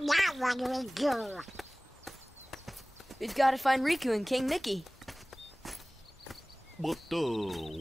now what do we do? We've got to find Riku and King Mickey. But, uh,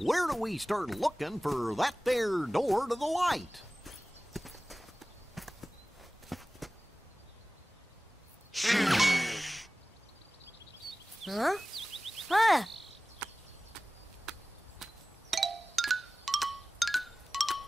where do we start looking for that there door to the light? Huh? Huh?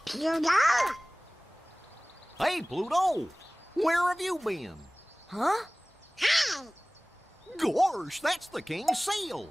Pluto? Hey, Pluto! Where have you been? Huh? Hey! Gosh, that's the king's seal!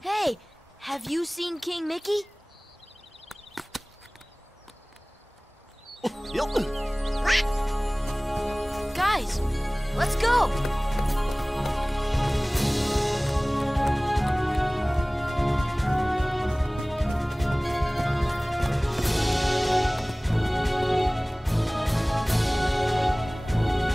Hey, have you seen King Mickey? Yep. Guys, let's go.